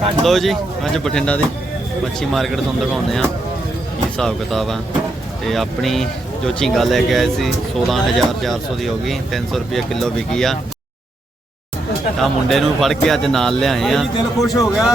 ਲੋ ਜੀ, ਅੱਜ ਬਠਿੰਡਾ ਦੀ ਮੱਛੀ ਮਾਰਕੀਟ ਤੁਹਾਨੂੰ ਦਿਖਾਉਂਦੇ ਆ ਕੀ ਹਿਸਾਬ ਕਿਤਾਬ ਆ। ਤੇ ਆਪਣੀ ਜੋ ਝੀਂਗਾ ਲੈ ਕੇ ਆਏ ਸੀ 16400 ਦੀ ਹੋ ਗਈ 300 ਰੁਪਏ ਕਿਲੋ ਵਿਕੀ ਆ। ਆ ਮੁੰਡੇ ਨੂੰ ਫੜ ਕੇ ਅੱਜ ਨਾਲ ਲਿਆਏ ਆ। ਦਿਲ ਖੁਸ਼ ਹੋ ਗਿਆ।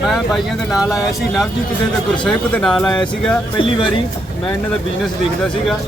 ਮੈਂ ਬਾਈਆਂ ਦੇ ਨਾਲ ਆਇਆ ਸੀ ਨਵਜੀਤ ਦੇ ਤੇ ਗੁਰਸੇਵਕ ਦੇ ਨਾਲ ਆਇਆ ਸੀਗਾ, ਪਹਿਲੀ ਵਾਰੀ ਮੈਂ ਇਹਨਾਂ ਦਾ ਬਿਜ਼ਨਸ ਦੇਖਦਾ ਸੀਗਾ।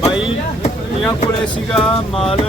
ਬਾਈ, ਇਹਨਾਂ ਕੋਲੇ ਸੀਗਾ ਮਾਲ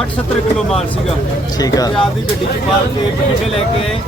60 70 ਕਿਲੋ ਮਾਲ ਸੀਗਾ। ਠੀਕ ਆ। ਤੇ ਆਪਦੀ ਗੱਡੀ 'ਚ ਪਾ ਕੇ ਬਠਿੰਡੇ ਲੈ ਕੇ ਆਏ।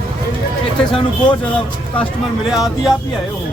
ਇੱਥੇ ਸਾਨੂੰ ਬਹੁਤ ਜ਼ਿਆਦਾ ਕਸਟਮਰ ਮਿਲੇ। ਆਪਦੀ ਆਪ ਹੀ ਆਏ ਉਹ।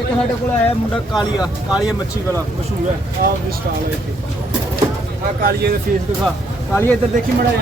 ਇੱਕ ਸਾਡੇ ਕੋਲ ਆਇਆ ਮੁੰਡਾ ਕਾਲੀਆ। ਕਾਲੀਆ ਮੱਛੀ ਵਾਲਾ ਮਸ਼ਹੂਰ ਹੈ। ਆਪ ਦੀ ਸਟਾਲ ਹੈ ਇੱਥੇ। ਆ ਕਾਲੀਏ ਦੇ ਫੇਸ ਦਿਖਾ। ਕਾਲੀਆ ਇੱਧਰ ਦੇਖੀ ਮੜਾ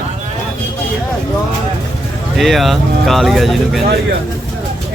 ਇਹ ਆ ਕਾਲੀਆ ਜੀ ਨੂੰ ਕਹਿੰਦੇ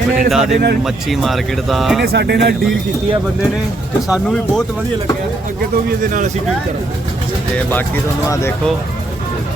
ਬਠਿੰਡਾ ਦੀ ਮੱਛੀ ਮਾਰਕੀਟ ਦਾ ਇਹਨੇ ਸਾਡੇ ਨਾਲ ਡੀਲ ਕੀਤੀ ਆ ਬੰਦੇ ਨੇ। ਤੇ ਸਾਨੂੰ ਵੀ ਬਹੁਤ ਵਧੀਆ ਲੱਗਿਆ। ਅੱਗੇ ਤੋਂ ਵੀ ਇਹਦੇ ਨਾਲ ਅਸੀਂ ਡੀਲ ਕਰਾਂਗੇ। ਤੇ ਬਾਕੀ ਤੁਹਾਨੂੰ ਆ ਦੇਖੋ।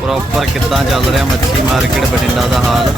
ਪ੍ਰੋਪਰ ਕਿੱਦਾਂ ਚੱਲ ਰਿਹਾ ਮੱਛੀ ਮਾਰਕੀਟ ਬਠਿੰਡਾ ਦਾ ਹਾਲ,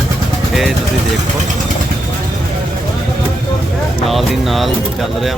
ਇਹ ਤੁਸੀਂ ਦੇਖੋ। ਨਾਲ ਦੀ ਨਾਲ ਚੱਲ ਰਿਹਾ।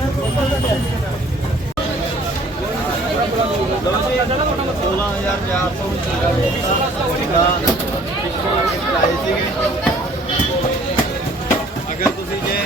ਅਗਰ ਤੁਸੀਂ ਜੇ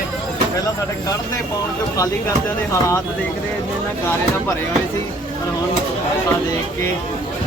ਪਹਿਲਾਂ ਸਾਡੇ ਕੱਢਦੇ ਪਾਉਣ ਤੋਂ ਖਾਲੀ ਕਰਦਿਆਂ ਦੇ ਹਾਲਾਤ ਦੇਖਦੇ, ਇੰਨੇ ਨਾ ਗਾਰੇ ਨਾਲ ਭਰੇ ਹੋਏ ਸੀ। ਪਰ ਹੁਣ ਪੈਸਾ ਦੇਖ ਕੇ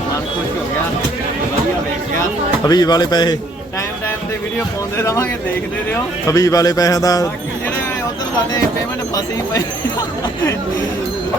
ਮਨ ਖੁਸ਼ ਹੋ ਗਿਆ ਵਧੀਆ ਵੇਖ ਗਿਆ ਹਬੀਬ ਵਾਲੇ ਪੈਸੇ। ਟਾਈਮ ਟਾਈਮ ਤੇ ਵੀਡੀਓ ਪਾਉਂਦੇ ਰਵਾਂਗੇ ਦੇਖਦੇ ਰਹੋ। ਹਬੀਬ ਵਾਲੇ ਪੈਸਿਆਂ ਦਾ ਬਾਕੀ ਜਿਹੜੇ ਉਧਰ ਸਾਡੇ ਪੇਮੈਂਟ ਫਸੀ ਪਈ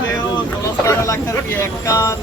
ਤੇ ਉਹ 17 ਲੱਖ ਰੁਪਏ ਇੱਕ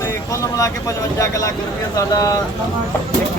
ਤੇ ਕੁੱਲ ਮਿਲਾ ਕੇ 55 ਕੁ ਲੱਖ ਰੁਪਏ ਸਾਡਾ ਇੱਕ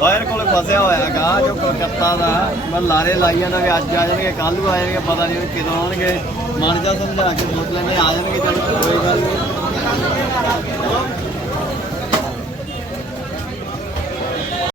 ਵਾਇਰ ਕੋਲ ਫਸਿਆ ਹੋਇਆ ਹੈਗਾ ਜੋ ਕਲਕੱਤਾ ਦਾ। ਮੈਂ ਲਾਰੇ ਲਾਈ ਜਾਂਦਾ ਵੀ ਅੱਜ ਆ ਜਾਣਗੇ ਕੱਲ ਨੂੰ ਆ ਜਾਣਗੇ ਪਤਾ ਨਹੀਂ ਕਦੋਂ ਆਉਣਗੇ। ਮਨ ਜਾ ਸਮਝਾ ਕੇ ਸੋਚ ਲੈਂਦੇ ਆ ਜਾਣਗੇ ਚੱਲ ਕੋਈ ਗੱਲ ਨਹੀਂ।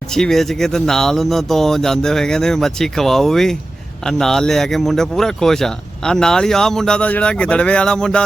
ਮੱਛੀ ਵੇਚ ਕੇ ਤੇ ਨਾਲ ਉਹਨਾਂ ਤੋਂ ਜਾਂਦੇ ਹੋਏ ਕਹਿੰਦੇ ਵੀ ਮੱਛੀ ਖਵਾਓ ਵੀ। ਆ ਨਾਲ ਲਿਆ ਕੇ ਮੁੰਡਾ ਪੂਰਾ ਖੁਸ਼ ਆ। ਆ ਨਾਲ ਹੀ ਆ ਮੁੰਡਾ ਦਾ ਜਿਹੜਾ ਗਿੱਦੜਵੇ ਵਾਲਾ ਮੁੰਡਾ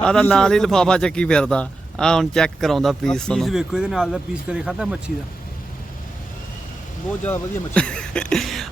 ਆ ਤਾਂ ਨਾਲ ਹੀ ਲਫਾਫਾ ਚੱਕੀ ਫਿਰਦਾ। ਆ ਹੁਣ ਚੈੱਕ ਕਰਾਉਂਦਾ ਪੀਸ ਪੀਸ ਤੁਹਾਨੂੰ। ਵੇਖੋ ਇਹਦੇ ਨਾਲ ਦਾ ਪੀਸ ਕਦੇ ਖਾਦਾ ਮੱਛੀ ਦਾ? ਬਹੁਤ ਜ਼ਿਆਦਾ ਵਧੀਆ ਮੱਛੀ।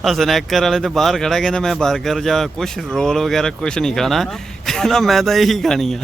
ਆ। ਸਨੈਕਰ ਵਾਲੇ ਤੇ ਬਾਹਰ ਖੜਾ ਕਹਿੰਦਾ ਮੈਂ 버ਗਰ ਜਾਂ ਕੁਛ ਰੋਲ ਵਗੈਰਾ ਕੁਛ ਨਹੀਂ ਖਾਣਾ। ਕਹਿੰਦਾ ਮੈਂ ਤਾਂ ਇਹੀ ਖਾਣੀ ਆ।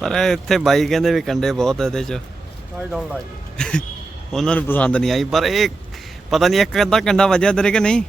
ਪਰ ਇੱਥੇ ਬਾਈ ਕਹਿੰਦੇ ਵੀ ਕੰਡੇ ਬਹੁਤ ਆ ਇਹਦੇ ਚ। I don't like ਉਹਨਾਂ ਨੂੰ ਪਸੰਦ ਨਹੀਂ ਆਈ ਪਰ ਇਹ ਪਤਾ ਨਹੀਂ ਇੱਕ ਅੱਧਾ ਕੰਡਾ ਵੱਜਿਆ ਤੇਰੇ ਕਿ ਨਹੀਂ.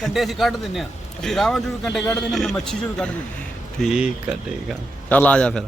ਕੰਡੇ ਅਸੀਂ ਕੱਢ ਦਿੰਨੇ ਆ ਅਸੀਂ ਰਾਵਾਂ ਚੋਂ ਵੀ ਕੰਡੇ ਕੱਢ ਦਿੰਨੇ ਆ ਮੈਂ ਮੱਛੀ ਚੋਂ ਵੀ ਕੱਢ ਦਿੰਨੇ ਠੀਕ ਆ ਠੀਕ ਆ। ਚੱਲ ਆ ਜਾ ਫਿਰ।